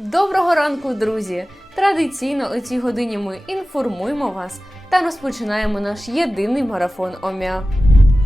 Доброго ранку, друзі! Традиційно у цій годині ми інформуємо вас та розпочинаємо наш єдиний марафон ОМЯ.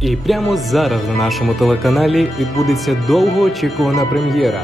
І прямо зараз на нашому телеканалі відбудеться довгоочікувана прем'єра.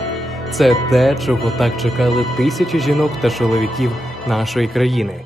Це те, чого так чекали тисячі жінок та чоловіків нашої країни.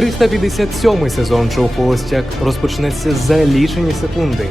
357-й сезон шоу Холостяк розпочнеться за лічені секунди.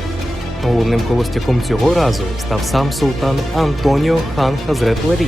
Головним холостяком цього разу став сам султан Антоніо хан Хазрет Ларі.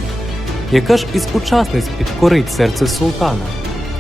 Яка ж із учасниць підкорить серце султана?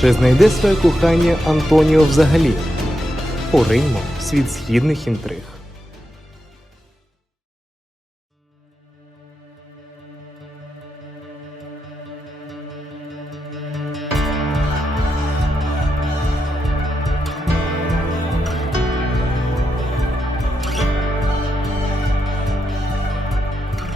Чи знайде своє кохання Антоніо взагалі? Пориньмо світ східних інтриг.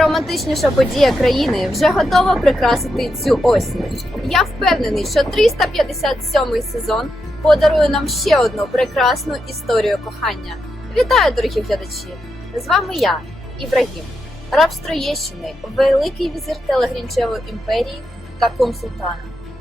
Найромантичніша подія країни вже готова прикрасити цю осінь. Я впевнений, що 357 сезон подарує нам ще одну прекрасну історію кохання. Вітаю, дорогі глядачі! З вами я, Ібрагім, раб з Троєщини, великий візир Телегрінчевої імперії та султана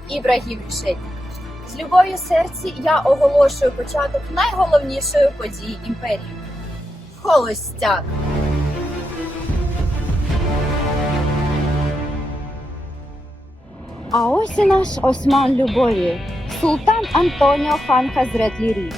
Ібрагім Рішетнік. З любов'ю серці я оголошую початок найголовнішої події імперії холостяк. А ось і наш осман любові, султан Антоніо хан Хазрет Лірі.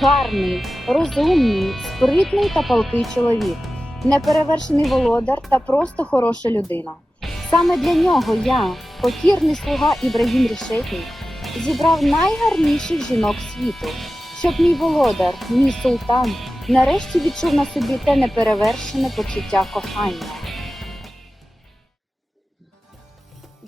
Гарний, розумний, спритний та палкий чоловік, неперевершений володар та просто хороша людина. Саме для нього я, покірний слуга Ібрагім Рішетній, зібрав найгарніших жінок світу, щоб мій володар, мій султан, нарешті відчув на собі те неперевершене почуття кохання.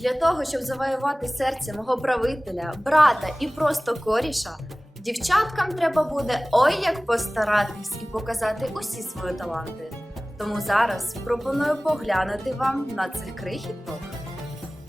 Для того, щоб завоювати серце мого правителя, брата і просто коріша, дівчаткам треба буде ой як постаратись і показати усі свої таланти. Тому зараз пропоную поглянути вам на цих крихіток.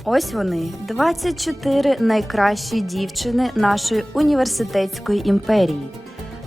Ось вони 24 найкращі дівчини нашої університетської імперії.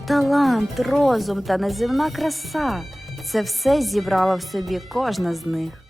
Талант, розум та неземна краса це все зібрала в собі кожна з них.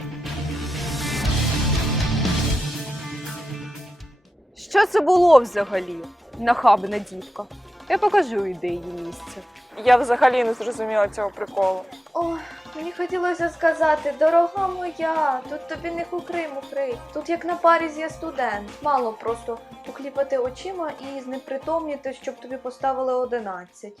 Що це було взагалі? Нахабна дівка. Я покажу їй, де її місце. Я взагалі не зрозуміла цього приколу. Ой, мені хотілося сказати, дорога моя, тут тобі не хукри мукри. Тут як на парі є студент. Мало просто покліпати очима і знепритомніти, щоб тобі поставили 11.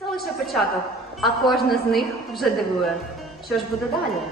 Це лише початок, а кожна з них вже дивує. Що ж буде далі?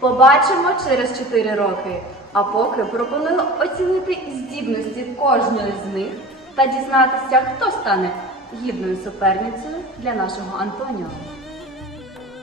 Побачимо через 4 роки. А поки пропоную оцінити здібності кожної з них та дізнатися, хто стане гідною суперницею для нашого Антоніо.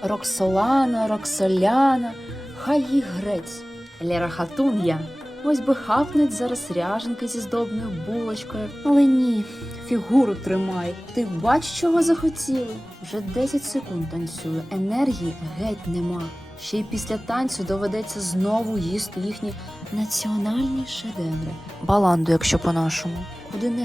Роксолана, Роксоляна, хай їх грець. Лера Хатун я. Ось би хапнуть зараз ряженки зі здобною булочкою. Але ні, фігуру тримай. Ти бач, чого захотіли. Вже 10 секунд танцюю, енергії геть нема. Ще й після танцю доведеться знову їсти їхні національні шедеври. Баланду, якщо по-нашому. Куди не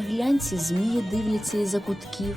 глянь, ці змії дивляться із-за кутків.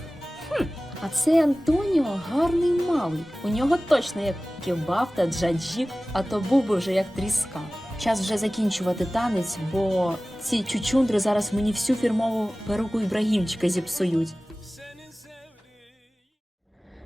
Хм, а цей Антоніо гарний малий. У нього точно як кебаб та джаджік, а то був би вже як тріска. Час вже закінчувати танець, бо ці чучундри зараз мені всю фірмову перуку Ібрагімчика зіпсують.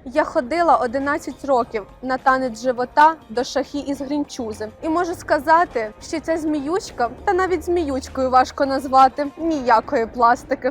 Я ходила 11 років на танець живота до шахі із грінчузи. І можу сказати, що ця зміючка, та навіть зміючкою важко назвати ніякої пластики.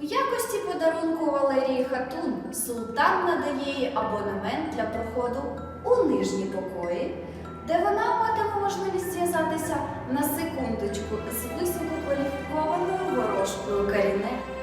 В якості подарунку Валерії Хатун султан надає їй абонемент для проходу у нижні покої, де вона матиме можливість зв'язатися на секундочку з висококваліфікованою ворожкою Каріне.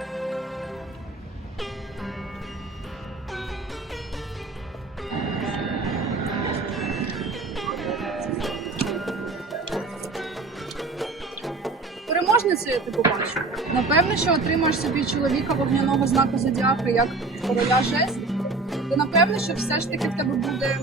Це ти побачив? Напевно, що отримаєш собі чоловіка вогняного знаку зодіака як короля жезлів. То напевно, що все ж таки в тебе буде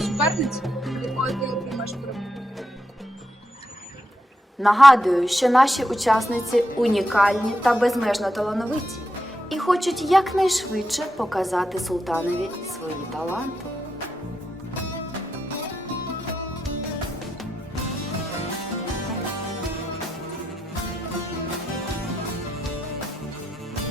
суперниця, якою ти отримаєш перемогу. Нагадую, що наші учасниці унікальні та безмежно талановиті і хочуть якнайшвидше показати султанові свої таланти.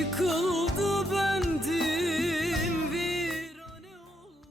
Yıkıldı bendim virane oldu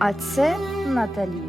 А це Наталі,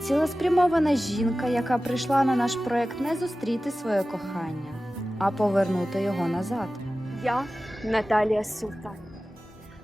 цілеспрямована жінка, яка прийшла на наш проект не зустріти своє кохання, а повернути його назад. Я Наталія Султан,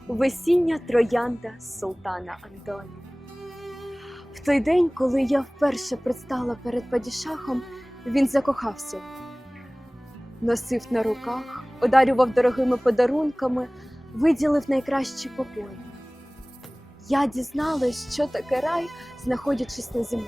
весіння троянда султана Антонія. В той день, коли я вперше предстала перед падішахом, він закохався. Носив на руках, одарював дорогими подарунками, виділив найкращі покої. Я дізналась, що таке рай, знаходячись на землі.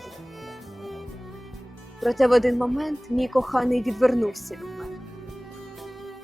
Проте в один момент мій коханий відвернувся від мене.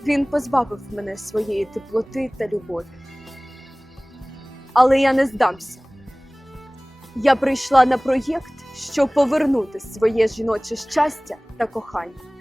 Він позбавив мене своєї теплоти та любові. Але я не здамся. Я прийшла на проєкт, щоб повернути своє жіноче щастя та кохання.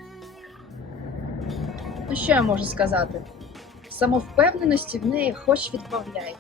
Ну що я можу сказати? Самовпевненості в неї хоч відбавляй.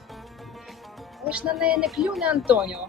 Але на неї не клюне Антоніо.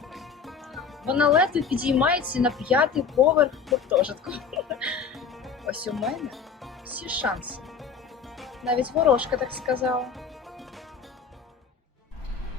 Вона ледве підіймається на п'ятий поверх гуртожитку. Ось у мене всі шанси. Навіть ворожка так сказала.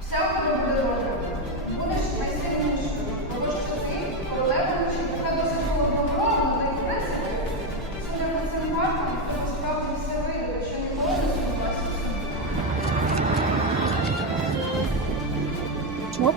Вся буде добре.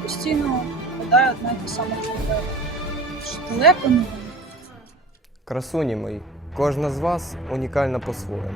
Постійно гадає одна й та сама королева? Що далеко не Красуні мої, кожна з вас унікальна по-своєму.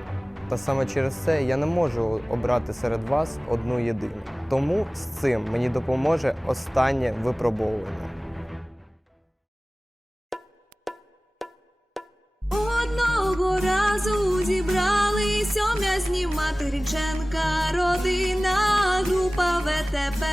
Та саме через це я не можу обрати серед вас одну єдину. Тому з цим мені допоможе останнє випробовування. Одного разу зібрались ом'язні Материченка, родина, група ВТП.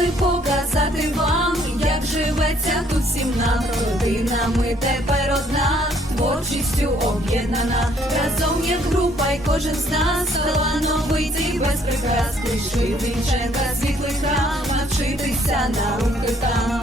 Хотіли показати вам, як живеться тут всім нам родинами тепер одна, творчістю об'єднана. Разом як група, і кожен з нас талановитий без прикрас Швиденченка, світлий храм, навчитися науки там.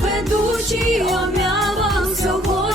Ведучі ом'явам сьогодні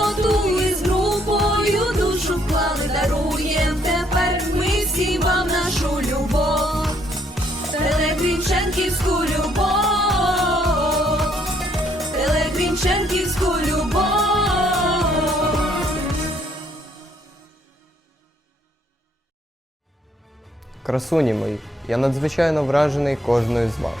Красуні мої, я надзвичайно вражений кожною з вас.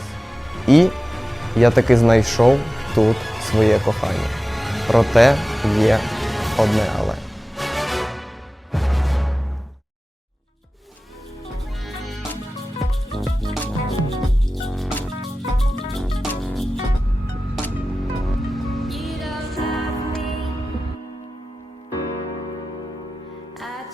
І я таки знайшов тут своє кохання. Проте є одне але.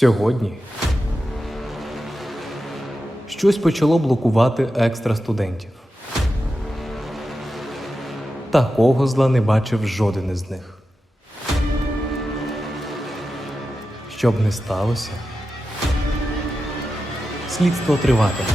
Сьогодні щось почало блокувати екстра студентів. Такого зла не бачив жоден із них. Щоб не сталося, слідство триватиме.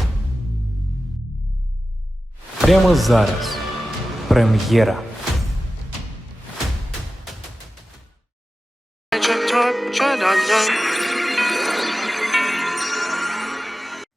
Прямо зараз. Прем'єра.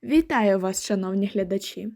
Вітаю вас, шановні глядачі!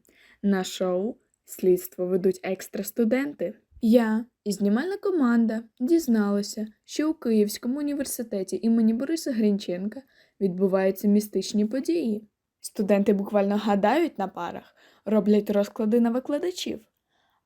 На шоу Слідство ведуть екстра студенти. Я і знімальна команда дізналася, що у Київському університеті імені Бориса Грінченка відбуваються містичні події. Студенти буквально гадають на парах, роблять розклади на викладачів,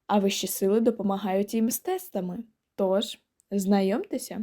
а вищі сили допомагають їм мистецтвами. Тож, знайомтеся.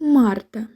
Марта.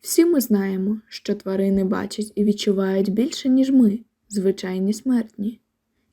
Всі ми знаємо, що тварини бачать і відчувають більше, ніж ми, звичайні смертні.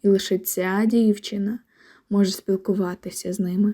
І лише ця дівчина може спілкуватися з ними.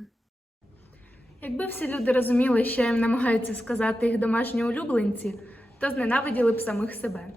Якби всі люди розуміли, що їм намагаються сказати їх домашні улюбленці, то зненавиділи б самих себе.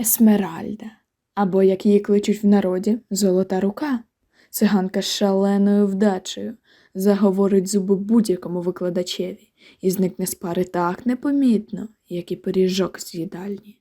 Есмеральда, або, як її кличуть в народі, золота рука. Циганка з шаленою вдачею заговорить зуби будь-якому викладачеві і зникне з пари так непомітно, як і пиріжок з їдальні.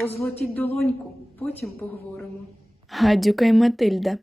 Позолотіть долоньку, потім поговоримо. Гадюка і Матильда,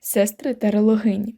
сестри тарологині.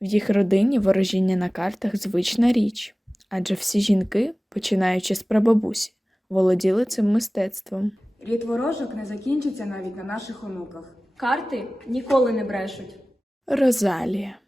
В їх родині ворожіння на картах звична річ, адже всі жінки, починаючи з прабабусі, володіли цим мистецтвом. Рід ворожок не закінчиться навіть на наших онуках. Карти ніколи не брешуть. Розалія.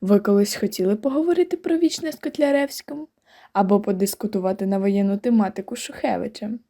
Ви колись хотіли поговорити про вічне з Котляревським або подискутувати на воєнну тематику Шухевичем?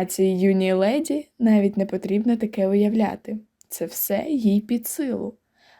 А цій юній леді навіть не потрібно таке уявляти. Це все їй під силу,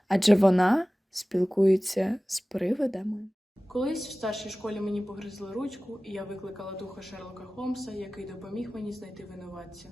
адже вона спілкується з привидами. Колись в старшій школі мені погризли ручку, і я викликала духа Шерлока Холмса, який допоміг мені знайти винуватця.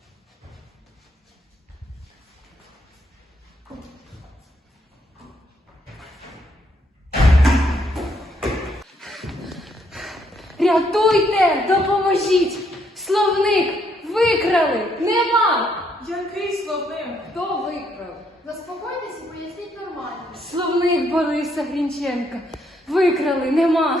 Рятуйте! Допоможіть! Словник! Викрали! Нема! Який словник? Хто викрав? Заспокойтесь і поясніть нормально. Словник Бориса Грінченка. Викрали, нема.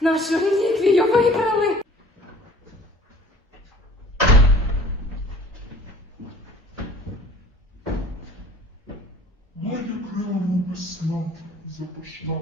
Нашу реліквію викрали. Має крилами весна запашна,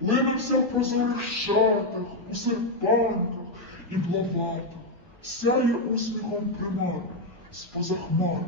Линувся в прозорих шатах, у серпанках і блаватах, Сяє усміхом примар, з-поза хмар,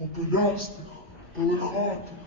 опилястих, пелихатих.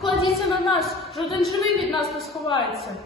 Кладіться на нас, жоден живий від нас не сховається.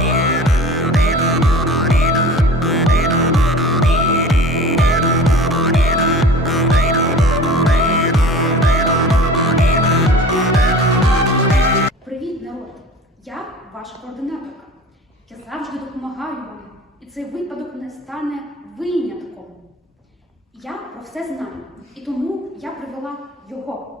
Я про все знаю, і тому я привела його.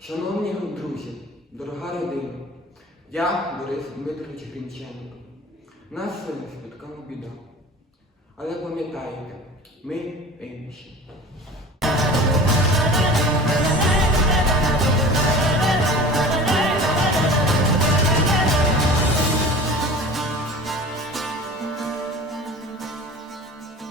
Шановні друзі, дорога родина, я Борис Дмитрович Грінченко. Нас сьогодні спіткала біда. Але пам'ятайте, ми інші.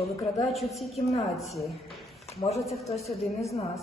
Що викрадач у цій кімнаті. Може, це хтось один із нас.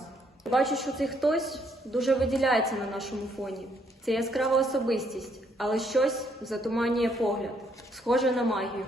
Бачу, що цей хтось дуже виділяється на нашому фоні. Це яскрава особистість, але щось затуманює погляд, схоже на магію.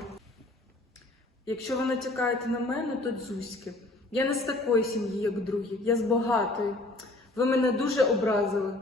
Якщо ви натякаєте на мене, то дзузьки. Я не з такої сім'ї, як другі, я з багатої. Ви мене дуже образили.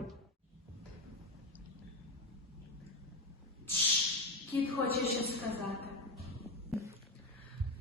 Кіт хоче щось сказати.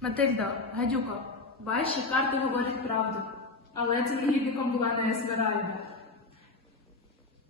Матильдо, гадюко, ваші карти говорять правду. Але цим негідником була не Есмеральда.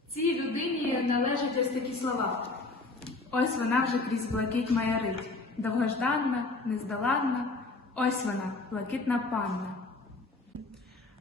Цій людині належать ось такі слова. Ось вона вже крізь блакить маярить. Довгожданна, нездоладна, ось вона, блакитна панна.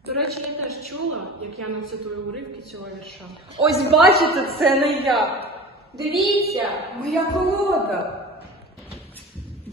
До речі, я теж чула, як я цитую уривки цього вірша. Ось бачите, це не я. Дивіться, моя колода.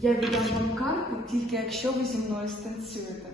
Я віддам вам карту тільки якщо ви зі мною станцюєте.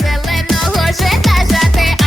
Зеленого жита жати,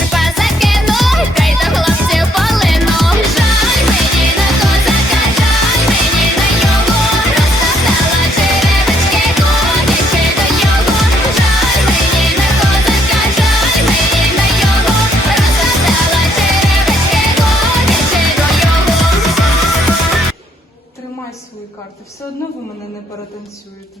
перетанцюєте.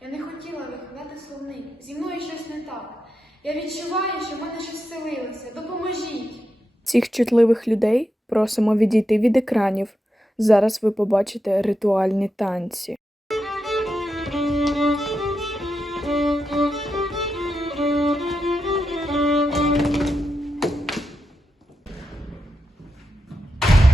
Я не хотіла викладати словник. Зі мною щось не так. Я відчуваю, що в мене щось селилося. Допоможіть. Цих чутливих людей просимо відійти від екранів. Зараз ви побачите ритуальні танці.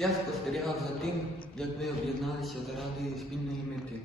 Я спостерігав за тим, як ви об'єдналися заради спільної мети.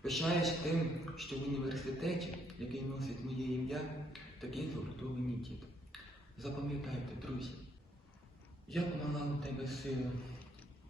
Пишаюсь тим, що в університеті, який носить моє ім'я, такі згуртовані діти. Запам'ятайте, друзі, як мала у тебе сила,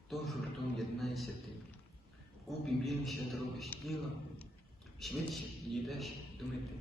то гуртом єднайся ти. Купі більше зробиш тіло, швидше дійдеш до мети.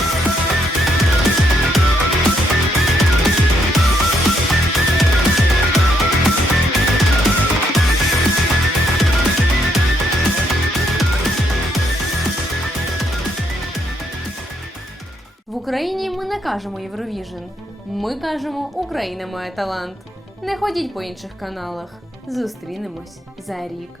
Кажемо Євровіжн. Ми кажемо Україна має талант. Не ходіть по інших каналах. Зустрінемось за рік.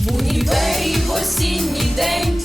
В універі в осінній день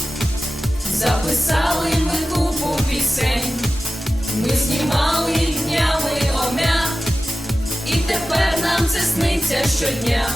записали це сниться щодня,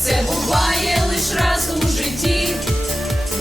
це буває лиш раз у житті,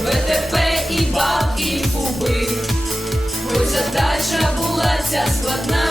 ВТП і баб, і пуби, хоч задача була ця складна,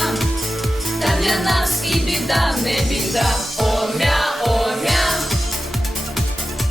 та для нас і біда не біда. Омя, омя,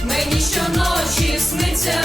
мені щоночі сниться.